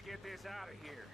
Let's get this out of here.